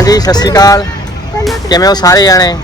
ਹਾਂਜੀ, ਸਤਿ ਸ਼੍ਰੀ ਅਕਾਲ। ਕਿਵੇਂ ਹੋ ਸਾਰੇ ਜਾਣੇ?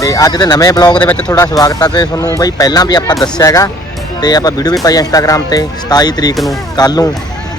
ਤੇ ਅੱਜ ਦੇ ਨਵੇਂ ਬਲੌਗ ਦੇ ਵਿੱਚ ਤੁਹਾਡਾ ਸਵਾਗਤ ਹੈ ਤੇ ਤੁਹਾਨੂੰ ਬਈ ਪਹਿਲਾਂ ਵੀ ਆਪਾਂ ਦੱਸਿਆ ਹੈਗਾ ਤੇ ਆਪਾਂ ਵੀਡੀਓ ਵੀ ਪਾਈ ਇੰਸਟਾਗ੍ਰam ਤੇ 27 ਤਰੀਕ ਨੂੰ ਕੱਲ ਨੂੰ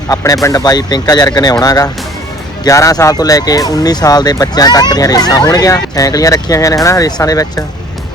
ਆਪਣੇ ਪਿੰਡ ਬਾਈ ਪਿੰਕਾ ਜਰਗ ਨੇ ਆਉਣਾਗਾ 11 ਸਾਲ ਤੋਂ ਲੈ ਕੇ 19 ਸਾਲ ਦੇ ਬੱਚਿਆਂ ਤੱਕ ਦੀਆਂ ਰੇਸਾਂ ਹੋਣਗੀਆਂ, ਸਾਈਕਲੀਆਂ ਰੱਖੀਆਂ ਹੋਈਆਂ ਨੇ ਹਨਾ ਰੇਸਾਂ ਦੇ ਵਿੱਚ।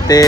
ਤੇ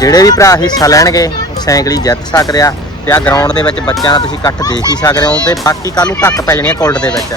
ਜਿਹੜੇ ਵੀ ਭਰਾ ਹਿੱਸਾ ਲੈਣਗੇ ਸਾਈਕਲੀ ਜਿੱਤ ਸਕਦੇ ਆ ਤੇ ਆ ਗਰਾਊਂਡ ਦੇ ਵਿੱਚ ਬੱਚਿਆਂ ਦਾ ਤੁਸੀਂ ਇਕੱਠ ਦੇਖ ਹੀ ਸਕਦੇ ਹੋ ਤੇ ਬਾਕੀ ਕੱਲ ਨੂੰ ਧੱਕ ਪੈ ਜਾਣੀ ਆ ਕੁਲਟ ਦੇ ਵਿੱਚ।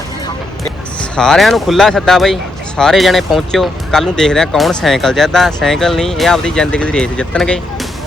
ਸਾਰਿਆਂ ਨੂੰ ਖੁੱਲਾ ਸੱਦਾ ਬਈ। ਸਾਰੇ ਜਣੇ ਪਹੁੰਚੋ। ਕੱਲ ਨੂੰ ਦੇਖਦੇ ਆ ਕੌਣ ਸਾਈਕਲ ਜਿੱਤਦਾ। ਸਾਈਕਲ ਨਹੀਂ, ਇਹ ਆਪਦੀ ਜ਼ਿੰਦਗੀ ਦੀ ਰੇਸ ਜਿੱਤਣਗੇ।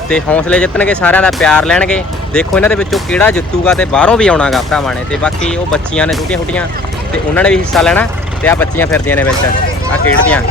ਤੇ ਹੌਸਲੇ ਜਿੱਤਣਗੇ, ਸਾਰਿਆਂ ਦਾ ਪਿਆਰ ਲੈਣਗੇ। ਦੇਖੋ ਇਹਨਾਂ ਦੇ ਵਿੱਚੋਂ ਕਿਹੜਾ ਜਿੱਤੂਗਾ ਤੇ ਬਾਹਰੋਂ ਵੀ ਆਉਣਾਗਾ ਭਰਾਵਾਂ ਨੇ। ਤੇ ਬਾਕੀ ਉਹ ਬੱਚੀਆਂ ਨੇ ਛੋਟੀਆਂ ਛੋਟੀਆਂ ਤੇ ਉਹਨਾਂ ਨੇ ਵੀ ਹਿੱਸਾ ਲੈਣਾ ਤੇ ਆ ਬੱਚੀਆਂ ਫਿਰਦੀਆਂ ਨੇ ਵਿੱਚ ਆ ਖੇਡਦੀਆਂ।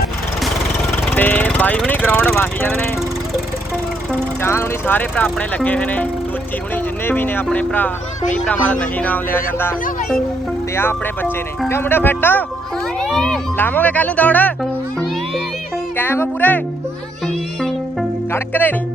ਤੇ ਬਾਈ ਹੁਣੀ ਗਰਾਊਂਡ ਵਾਹੀ ਜਾਂਦੇ ਨੇ। ਚਾਹ ਹੁਣੀ ਸਾਰੇ ਭਰਾ ਆਪਣੇ ਲੱਗੇ ਹੋਏ ਨੇ ਦੋਚੀ ਹੁਣੀ ਜਿੰਨੇ ਵੀ ਨੇ ਆਪਣੇ ਭਰਾ, ਕਈ ਭਰਾਵਾਂ ਦਾ ਨਹੀਂ ਨਾਮ ਲਿਆ ਜਾਂਦਾ। ਤੇ ਆ ਆਪਣੇ ਬੱਚੇ ਨੇ। ਕਿਉਂ ਮੁੰਡਾ ਫਿੱਟ ਆ? ਕੱਲ ਨੂੰ ਦੌੜ? ਕੈਮ ਪੂਰੇ? ਕੜਕਦੇ ਨਹੀਂ।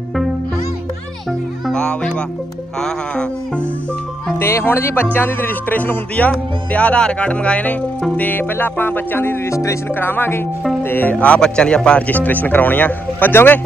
ਵਾਹ ਬਈ ਵਾਹ। ਹਾਂ ਹਾਂ ਤੇ ਹੁਣ ਜੀ ਬੱਚਿਆਂ ਦੀ ਰਜਿਸਟ੍ਰੇਸ਼ਨ ਹੁੰਦੀ ਆ ਤੇ ਆਧਾਰ ਕਾਰਡ ਮੰਗਾਏ ਨੇ। ਤੇ ਪਹਿਲਾਂ ਆਪਾਂ ਬੱਚਿਆਂ ਦੀ ਰਜਿਸਟ੍ਰੇਸ਼ਨ ਕਰਾਵਾਂਗੇ। ਤੇ ਆਹ ਬੱਚਿਆਂ ਦੀ ਆਪਾਂ ਰਜਿਸਟ੍ਰੇਸ਼ਨ ਕਰਾਉਣੀ ਆ। ਭੱਜੋਗੇ?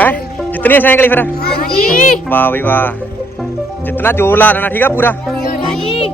ਹੈ? ਜਿਤਨੀ ਸਾਈਕਲ ਫਿਰ? ਹਾਂਜੀ। ਵਾਹ ਬਈ ਵਾਹ। ਜਿਤਨਾ ਜ਼ੋਰ ਲਾ ਲੈਣਾ ਠੀਕ ਆ ਪੂਰਾ?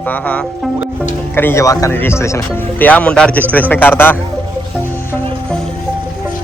ਹਾਂ ਹਾਂ। ਕਰੀ ਜਵਾਕਾਂ ਦੀ ਰਜਿਸਟ੍ਰੇਸ਼ਨ। ਤੇ ਆ ਮੁੰਡਾ ਰਜਿਸਟ੍ਰੇਸ਼ਨ ਕਰਦਾ।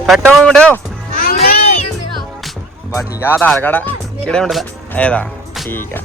ਫਟੋ ਮੁੰਡਿਓ? ਬਸ ਠੀਕ ਆ ਆਧਾਰ ਕਾਰਡ। ਕਿਹੜੇ ਮੁੰਡੇ ਦਾ? ਇਹਦਾ। ਠੀਕ ਆ।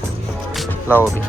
ਲਓ ਵੀ।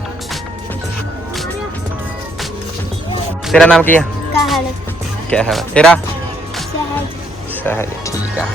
ਤੇਰਾ ਨਾਮ ਕੀ ਆ? ਕਾਹਲ। ਹੈ ਤੇਰਾ? ਸਹਿਜ। ਸਹਿਜ। ਠੀਕ ਆ।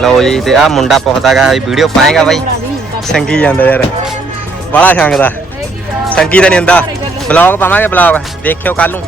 ਲਓ ਜੀ ਤੇ ਆ ਮੁੰਡਾ ਪੁੱਛਦਾਗਾ ਵੀਡੀਓ ਪਾਏਗਾ ਬਾਈ? ਸੰਗੀ ਜਾਂਦਾ ਯਾਰ। ਬੜਾ ਸੰਗਦਾ। ਸੰਗੀ ਤਾਂ ਨਹੀਂ ਹੁੰਦਾ। ਬਲੌਗ ਪਾਵਾਂਗੇ ਬਲੌਗ। ਦੇਖਿਓ ਕੱਲ ਨੂੰ।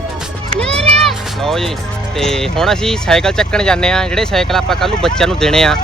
ਲਓ ਜੀ ਤੇ ਹੁਣ ਅਸੀਂ ਸਾਈਕਲ ਚੱਕਣ ਜਾਂਦੇ ਆ ਜਿਹੜੇ ਸਾਈਕਲ ਆਪਾਂ ਕੱਲ ਨੂੰ ਬੱਚਿਆਂ ਨੂੰ ਦੇਣੇ ਆ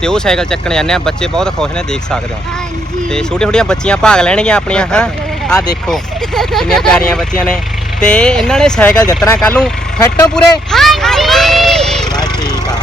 ਤੇ ਉਹ ਸਾਈਕਲ ਚੱਕਣ ਜਾਂਦੇ ਆ ਬੱਚੇ ਬਹੁਤ ਖੁਸ਼ ਨੇ ਦੇਖ ਸਕਦੇ ਹੋ ਤੇ ਛੋਟੀਆਂ ਛੋਟੀਆਂ ਬੱਚੀਆਂ ਭਾਗ ਲੈਣਗੀਆਂ ਆਪਣੀਆਂ ਹਾਂ? ਆ ਦੇਖੋ ਕਿੰਨੀਆਂ ਪਿਆਰੀਆਂ ਬੱਚੀਆਂ ਨੇ। ਤੇ ਇਹਨਾਂ ਨੇ ਸਾਈਕਲ ਜਿੱਤਣਾ ਕੱਲ ਨੂੰ। ਫਿੱਟੋ ਪੂਰੇ? ਹਾਂਜੀ। ਬਸ ਠੀਕ ਆ।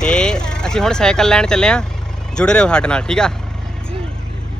ਤੇ ਅਸੀਂ ਹੁਣ ਸਾਈਕਲ ਲੈਣ ਚੱਲੇ ਆ। ਜੁੜੇ ਰਹੋ ਸਾਡੇ ਨਾਲ ਠੀਕ ਆ?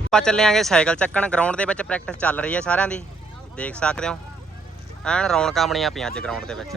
ਆਪਾਂ ਚੱਲੇ ਆਂਗੇ ਸਾਈਕਲ ਚੱਕਣ ਗਰਾਊਂਡ ਦੇ ਵਿੱਚ ਪ੍ਰੈਕਟਿਸ ਚੱਲ ਰਹੀ ਹੈ ਸਾਰਿਆਂ ਦੀ। ਦੇਖ ਸਕਦੇ ਹੋ। ਐਨ ਰੌਣਕਾਂ ਬਣੀਆਂ ਪਈਆਂ ਅੱਜ ਗਰਾਊਂਡ ਦੇ ਵਿੱਚ।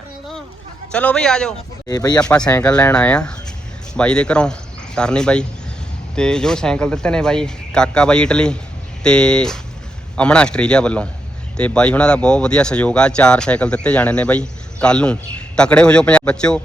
ਚਲੋ ਬਈ ਆ ਜਾਓ। ਤੇ ਬਈ ਆਪਾਂ ਸਾਈਕਲ ਲੈਣ ਆਏ ਆ ਬਾਈ ਦੇ ਘਰੋਂ ਤਰਨੀ ਬਾਈ। ਤੇ ਜੋ ਸਾਈਕਲ ਦਿੱਤੇ ਨੇ ਬਾਈ ਕਾਕਾ ਬਾਈ ਇਟਲੀ ਤੇ ਅਮਨ ਆਸਟ੍ਰੇਲੀਆ ਵੱਲੋਂ। ਤੇ ਬਾਈ ਹੁਣਾਂ ਦਾ ਬਹੁਤ ਵਧੀਆ ਸਹਿਯੋਗ ਆ ਚਾਰ ਸਾਈਕਲ ਦਿੱਤੇ ਜਾਣੇ ਨੇ ਬਾਈ ਕੱਲ ਨੂੰ। ਤਕੜੇ ਹੋ ਜਾਓ ਪੰਜਾਬ ਬੱਚਿਓ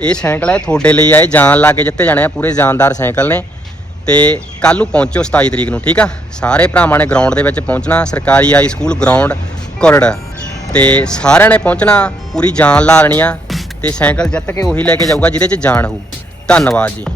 ਇਹ ਸਾਈਕਲ ਹੈ, ਤੁਹਾਡੇ ਲਈ ਆਏ ਜਾਨ ਲਾ ਕੇ ਜਿੱਤੇ ਜਾਣੇ ਆ ਪੂਰੇ ਜਾਨਦਾਰ ਸਾਈਕਲ ਨੇ। ਤੇ ਕੱਲ ਨੂੰ ਪਹੁੰਚੋ 27 ਤਰੀਕ ਨੂੰ, ਠੀਕ ਆ? ਸਾਰੇ ਭਰਾਵਾਂ ਨੇ ਗਰਾਊਂਡ ਦੇ ਵਿੱਚ ਪਹੁੰਚਣਾ, ਸਰਕਾਰੀ ਹਾਈ ਸਕੂਲ ਗਰਾਊਂਡ ਕੁਰੜ ਤੇ ਸਾਰਿਆਂ ਨੇ ਪਹੁੰਚਣਾ, ਪੂਰੀ ਜਾਨ ਲਾ ਲੈਣੀ ਆ, ਤੇ ਸਾਈਕਲ ਜਿੱਤ ਕੇ ਉਹੀ ਲੈ ਕੇ ਜਾਊਗਾ, ਜਿਹਦੇ 'ਚ ਜਾਨ ਹੋਊ। ਧੰਨਵਾਦ ਜੀ।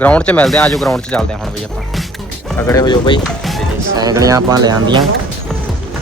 ਗਰਾਊਂਡ 'ਚ ਮਿਲਦੇ ਆ ਆਜੋ ਗਰਾਊਂਡ 'ਚ ਚੱਲਦੇ ਆ ਹੁਣ ਬਈ ਆਪਾਂ। ਅਗੜੇ ਹੋ ਜਾਓ ਬਈ। ਤੇ ਸਾਈਕਲੀਆਂ ਆਪਾਂ ਲਿਆਂਦੀਆਂ।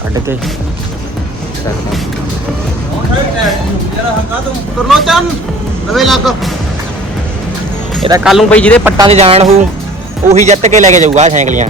ਕੱਢ ਕੇ। ਰੱਖਦੇ ਤੁਰਲੋ ਚੰਨ। ਨਵੇਂ ਲੱਗ। ਇਹ ਤਾਂ ਕੱਲ ਨੂੰ ਬਈ ਜਿਹਦੇ ਪੱਟਾਂ 'ਚ ਜਾਣ ਹੋਊ ਉਹੀ ਜਿੱਤ ਕੇ ਲੈ ਕੇ ਜਾਊਗਾ ਆਹ ਸਾਈਕਲੀਆਂ।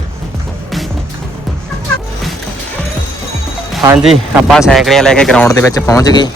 ਹਾਂਜੀ ਆਪਾਂ ਸਾਈਕਲੀਆਂ ਲੈ ਕੇ ਗਰਾਊਂਡ ਦੇ ਵਿੱਚ ਪਹੁੰਚ ਗਏ।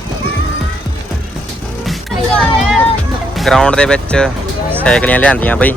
ਗਰਾਊਂਡ ਦੇ ਵਿੱਚ ਸਾਈਕਲੀਆਂ ਲਿਆਂਦੀਆਂ ਬਈ।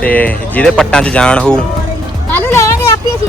ਤੇ ਜਿਹਦੇ ਪੱਟਾਂ 'ਚ ਜਾਣ ਹੋਊ ਕੱਲ ਲਾਵਾਂਗੇ ਆਪੀ ਅਸੀਂ।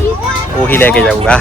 ਉਹੀ ਲੈ ਕੇ ਜਾਊਗਾ।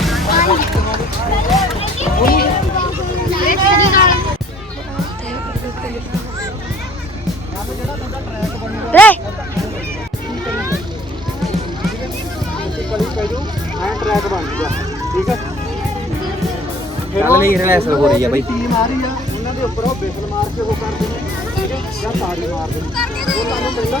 ਨਹੀਂ ਰਿਲੈਕਸ ਹੋ ਰਹੀ ਆ ਬਈ। ਟੀਮ ਆ ਰਹੀ ਆ ਉਹਨਾਂ ਦੇ ਉੱਪਰ ਉਹ ਬਿਸਲ ਮਾਰ ਕੇ ਉਹ ਕਰਦੇ ਨੇ ਠੀਕ ਹੈ? ਜਾਂ ਤਾੜੀ ਮਾਰਦੇ ਨੇ। ਉਹ ਤੁਹਾਨੂੰ ਪਹਿਲਾਂ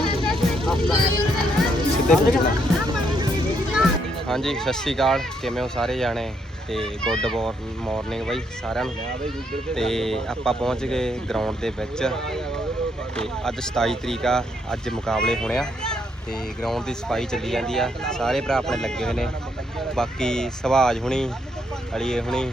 ਸਿੱਧੇ ਹਾਂਜੀ ਸਤਿ ਸ਼੍ਰੀ ਅਕਾਲ। ਕਿਵੇਂ ਹੋ ਸਾਰੇ ਜਾਣੇ? ਤੇ ਗੁੱਡ ਮਾਰਨਿੰਗ ਬਾਈ ਸਾਰਿਆਂ ਨੂੰ। ਤੇ ਆਪਾਂ ਪਹੁੰਚ ਗਏ ਗਰਾਊਂਡ ਦੇ ਵਿੱਚ। ਤੇ ਅੱਜ 27 ਤਰੀਕ ਆ ਅੱਜ ਮੁਕਾਬਲੇ ਹੋਣੇ ਆ। ਤੇ ਗਰਾਊਂਡ ਦੀ ਸਫ਼ਾਈ ਚੱਲੀ ਜਾਂਦੀ ਆ। ਸਾਰੇ ਭਰਾ ਆਪਣੇ ਲੱਗੇ ਹੋਏ ਨੇ। ਬਾਕੀ ਸੁਭਾਜ ਹੁਣੀ ਅਲੀਏ ਹੁਣੀ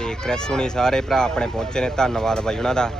ਤੇ ਕ੍ਰੈਸ ਹੁਣੀ ਸਾਰੇ ਭਰਾ ਆਪਣੇ ਪਹੁੰਚੇ ਨੇ ਧੰਨਵਾਦ ਬਾਈ ਉਹਨਾਂ ਦਾ।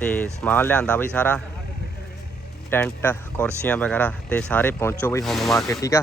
ਤੇ ਸਮਾਨ ਲਿਆਂਦਾ ਬਈ ਸਾਰਾ ਟੈਂਟ ਕੁਰਸੀਆਂ ਵਗੈਰਾ ਤੇ ਸਾਰੇ ਪਹੁੰਚੋ ਬਈ ਹੋਮ ਮਾ ਕੇ ਠੀਕ ਆ?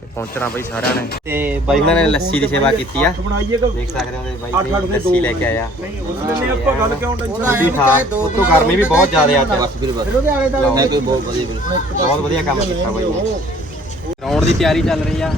ਤੇ ਪਹੁੰਚਣਾ ਬਾਈ ਸਾਰਿਆਂ ਨੇ। ਤੇ ਬਾਈ ਉਹਨਾਂ ਨੇ ਲੱਸੀ ਦੀ ਸੇਵਾ ਕੀਤੀ ਆ। ਦੇਖ ਸਕਦੇ ਹੋ ਤੇ ਬਾਈ ਨੇ ਲੱਸੀ। ਲੈ ਕੇ ਆਇਆ। ਉਸ ਨੇ ਆਪਾਂ ਗੱਲ ਕਿਉਂ ਟੈਨਸ਼ਨ ਠਾਕ ਉਤੋਂ ਗਰਮੀ ਵੀ ਬਹੁਤ ਜ਼ਿਆਦਾ ਅੱਜ ਨਹੀਂ ਕੋਈ ਬਹੁਤ ਵਧੀਆ ਬਹੁਤ ਵਧੀਆ ਕੰਮ ਕੀਤਾ ਬਾਈ ਗਰਾਊਂਡ ਦੀ ਤਿਆਰੀ ਚੱਲ ਰਹੀ ਆ।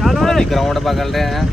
ਗਰਾਊਂਡ ਬਗਲ ਰਹੇ ਆ।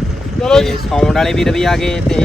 ਤੇ ਸਾਊਂਡ ਵਾਲੇ ਵੀਰ ਵੀ ਆ ਗਏ ਤੇ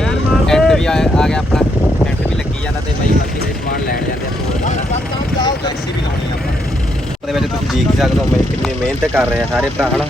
ਟੈਂਟ ਵੀ ਆ ਆ ਗਿਆ ਆਪਣਾ। ਟੈਂਟ ਵੀ ਲੱਗੀ ਜਾਂਦਾ ਤੇ ਬਾਈ ਬਾਕੀ ਦੇ ਸਮਾਨ ਲੈਣ ਜਾਂਦੇ ਆ। ਟੈਕਸੀ ਵੀ ਲਾਉਣੀ ਆ ਆਪਾਂ। ਉਹਦੇ ਵਿੱਚ ਤੁਸੀਂ ਦੇਖ ਸਕਦੇ ਹੋ ਮੈਂ ਕਿੰਨੀ ਮਿਹਨਤ ਕਰ ਰਹੇ ਆ ਸਾਰੇ ਭਰਾ ਹਨਾ?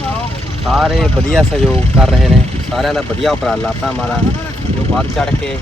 ਸਾਰੇ ਵਧੀਆ ਸਹਿਯੋਗ ਕਰ ਰਹੇ ਨੇ। ਸਾਰਿਆਂ ਦਾ ਵਧੀਆ ਉਪਰਾਲਾ ਭਰਾਵਾਂ ਦਾ ਜੋ ਵੱਧ ਚੜ ਕੇ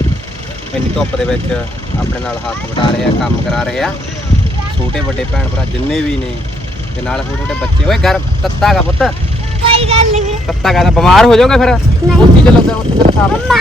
ਇੰਨੀ ਧੁੱਪ ਦੇ ਵਿੱਚ ਆਪਣੇ ਨਾਲ ਹੱਥ ਵਟਾ ਰਹੇ ਆ ਕੰਮ ਕਰਾ ਰਹੇ ਆ। ਛੋਟੇ ਵੱਡੇ ਭੈਣ ਭਰਾ ਜਿੰਨੇ ਵੀ ਨੇ ਤੇ ਨਾਲ ਛੋਟੇ ਛੋਟੇ ਬੱਚੇ। ਓਏ ਘਰ ਤੱਤਾ ਗਾ ਪੁੱਤ। ਕੋਈ ਗੱਲ ਨਹੀਂ। ਵੀਰੇ ਤੱਤਾ ਗਾ ਤਾਂ ਬਿਮਾਰ ਹੋ ਜਾਓਗੇ ਫਿਰ। ਨਹੀਂ। ਉੱਥੇ ਚਲੋ ਤੇ ਉੱਥੇ ਚਲੋ ਸਾਹਬ ਮੰਮਾ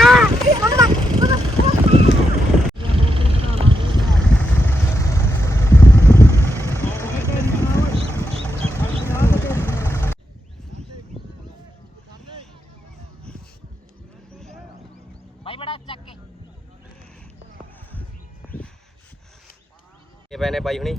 ਇਹ ਬਾਈ ਹੁਣੀ।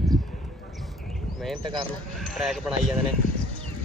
ਮਿਹਨਤ ਕਰਨ ਟਰੈਕ ਬਣਾਈ ਜਾਂਦੇ ਨੇ।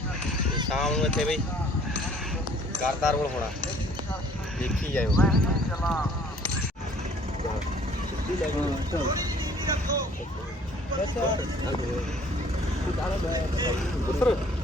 ਤੇ ਸ਼ਾਮ ਨੂੰ ਇੱਥੇ ਬਈ ਕਰਦਾ ਰੋਲ ਹੋਣਾ। ਦੇਖੀ ਜਾਇਓ।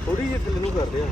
ਥੋੜੀ ਜਿਹੀ ਥੱਲੇ ਨੂੰ ਕਰਦੇ ਆ।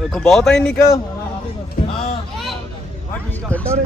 ਦੇਖੋ ਬਹੁਤ ਹੈ। ਨਿੱਕਾ ਹਾਂ ਕੱਢੋ ਰੇ।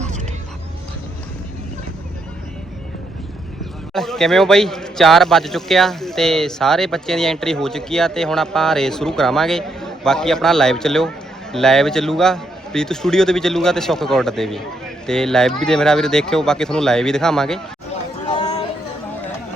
ਕਿਵੇਂ ਹੋ ਬਾਈ? 4 ਵੱਜ ਚੁੱਕਿਆ ਤੇ ਸਾਰੇ ਬੱਚਿਆਂ ਦੀ ਐਂਟਰੀ ਹੋ ਚੁੱਕੀ ਆ ਤੇ ਹੁਣ ਆਪਾਂ ਰੇਸ ਸ਼ੁਰੂ ਕਰਾਵਾਂਗੇ। ਬਾਕੀ ਆਪਣਾ ਲਾਈਵ ਚੱਲਿਓ। ਲਾਈਵ ਚੱਲੂਗਾ, ਪ੍ਰੀਤ ਸਟੂਡੀਓ ਤੇ ਵੀ ਚੱਲੂਗਾ ਤੇ ਸੁੱਖ ਕੋਟ ਤੇ ਵੀ। ਤੇ ਲਾਈਵ ਵੀ ਦੇ ਮੇਰਾ ਵੀਰ ਦੇਖਿਓ, ਬਾਕੀ ਤੁਹਾਨੂੰ ਲਾਈਵ ਵੀ ਦਿਖਾਵਾਂਗੇ।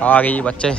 ਆ ਗਏ ਜੀ ਬੱਚੇ।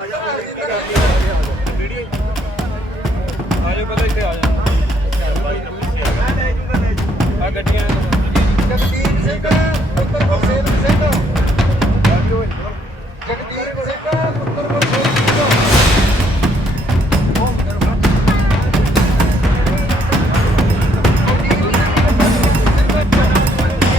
ਆਜੋ ਗੱਡੀਆਂ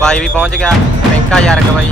ਬਾਈ ਵੀ ਪਹੁੰਚ ਗਿਆ। ਪਿੰਕਾ ਯਾਰਕ ਬਾਈ।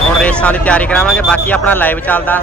ਹੁਣ ਰੇਸਾਂ ਦੀ ਤਿਆਰੀ ਕਰਾਵਾਂਗੇ। ਬਾਕੀ ਆਪਣਾ ਲਾਈਵ ਚੱਲਦਾ।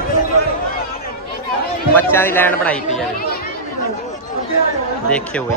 ਬੱਚਿਆਂ ਦੀ ਲਾਈਨ ਬਣਾਈ ਪਈ ਆ ਵੀ। ਦੇਖਿਓ ਬਈ।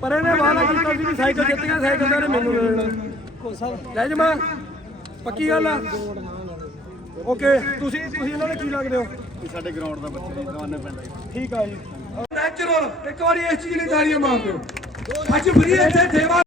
ਪਰ ਇਹਨੇ ਵਾਲਾ ਕੀਤਾ ਸੀ ਵੀ ਸਾਈਕਲ ਜਿੱਤ ਗਿਆ ਸਾਈਕਲ ਦਾ ਇਹਨੇ ਮੈਨੂੰ ਲੈ ਲੈ ਜਮਾ। ਪੱਕੀ ਗੱਲ ਆ। ਓਕੇ ਤੁਸੀਂ ਤੁਸੀਂ ਇਹਨਾਂ ਦੇ ਕੀ ਲੱਗਦੇ ਹੋ? ਸਾਡੇ ਗਰਾਊਂਡ ਦਾ ਬੱਚਾ ਜੀ ਦਵਾਨੇ ਪਿੰਡ ਦਾ। ਠੀਕ ਆ ਜੀ। ਨੈਚੁਰਲ ਇੱਕ ਵਾਰੀ ਇਸ ਚੀਜ਼ ਲਈ ਤਾੜੀਆਂ ਮਾਰ ਦਿਓ। ਅੱਜ ਫਰੀ ਇੱਥੇ ਸੇਵਾ